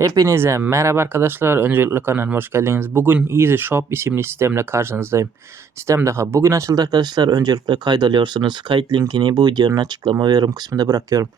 Hepinize merhaba arkadaşlar. Öncelikle kanalıma hoş geldiniz. Bugün Easy Shop isimli sistemle karşınızdayım. Sistem daha bugün açıldı arkadaşlar. Öncelikle kaydalıyorsunuz. Kayıt linkini bu videonun açıklama ve yorum kısmında bırakıyorum.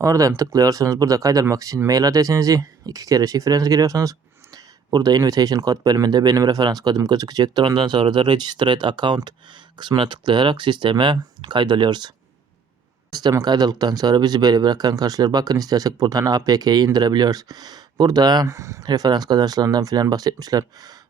Oradan tıklıyorsunuz. Burada kaydolmak için mail adresinizi iki kere şifrenizi giriyorsunuz. Burada invitation code bölümünde benim referans kodum gözükecektir. Ondan sonra da registered account kısmına tıklayarak sisteme kaydoluyoruz. Sisteme kaydolduktan sonra bizi böyle bırakan karşılar. Bakın istersek buradan APK'yi indirebiliyoruz. Burada referans kazançlarından filan bahsetmişler.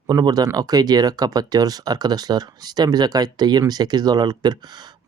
Bunu buradan OK diyerek kapatıyoruz arkadaşlar. Sistem bize kayıtta 28 dolarlık bir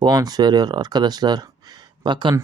bonus veriyor arkadaşlar. Bakın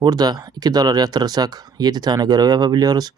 burada 2 dolar yatırırsak 7 tane görev yapabiliyoruz.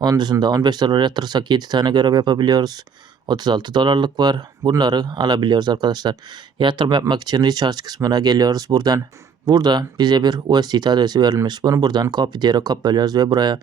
Onun dışında 15 dolar yatırırsak 7 tane görev yapabiliyoruz. 36 dolarlık var. Bunları alabiliyoruz arkadaşlar. Yatırım yapmak için recharge kısmına geliyoruz. Buradan Burada bize bir USDT adresi verilmiş. Bunu buradan copy diyerek kopyalıyoruz ve buraya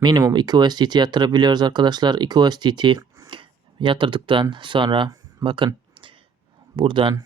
minimum 2 USDT yatırabiliyoruz arkadaşlar. 2 USDT yatırdıktan sonra bakın buradan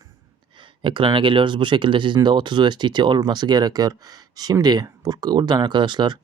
ekrana geliyoruz. Bu şekilde sizin de 30 USDT olması gerekiyor. Şimdi buradan arkadaşlar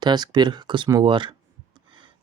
task 1 kısmı var.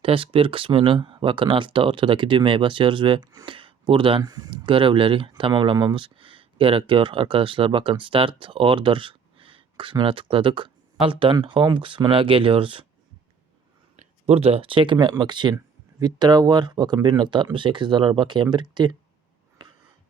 Task 1 kısmını bakın altta ortadaki düğmeye basıyoruz ve buradan görevleri tamamlamamız gerekiyor arkadaşlar. Bakın start order kısmına tıkladık. Alttan home kısmına geliyoruz. Burada çekim yapmak için withdraw var. Bakın 1.68 dolar bakiyem birikti.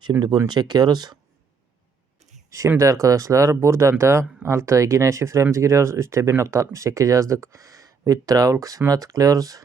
Şimdi bunu çekiyoruz. Şimdi arkadaşlar buradan da altta yine şifremizi giriyoruz. Üste 1.68 yazdık. Withdraw kısmına tıklıyoruz.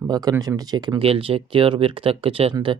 Bakın şimdi çekim gelecek diyor. Bir iki dakika içerisinde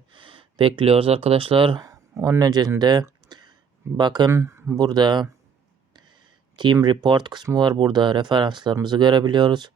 bekliyoruz arkadaşlar. Onun öncesinde bakın burada Team Report kısmı var. Burada referanslarımızı görebiliyoruz.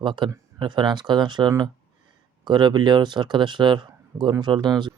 Bakın referans kazançlarını görebiliyoruz arkadaşlar. Görmüş olduğunuz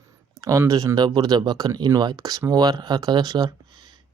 onun dışında burada bakın invite kısmı var arkadaşlar.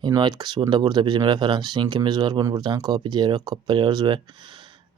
Invite kısmında burada bizim referans linkimiz var. Bunu buradan copy diyerek kopyalıyoruz ve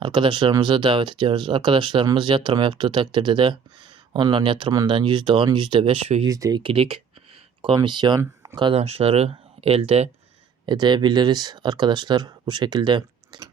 arkadaşlarımıza davet ediyoruz. Arkadaşlarımız yatırım yaptığı takdirde de onların yatırımından %10, %5 ve %2'lik komisyon kazançları elde edebiliriz arkadaşlar bu şekilde.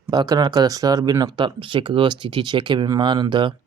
Bakın arkadaşlar 1.68 USDT çekimim anında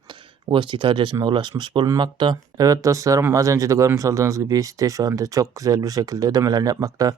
USDT adresime ulaşmış bulunmakta. Evet dostlarım az önce de görmüş olduğunuz gibi site şu anda çok güzel bir şekilde ödemeler yapmakta.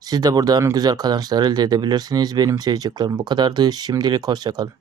Siz de buradan güzel kazançlar elde edebilirsiniz. Benim söyleyeceklerim bu kadardı. Şimdilik hoşçakalın.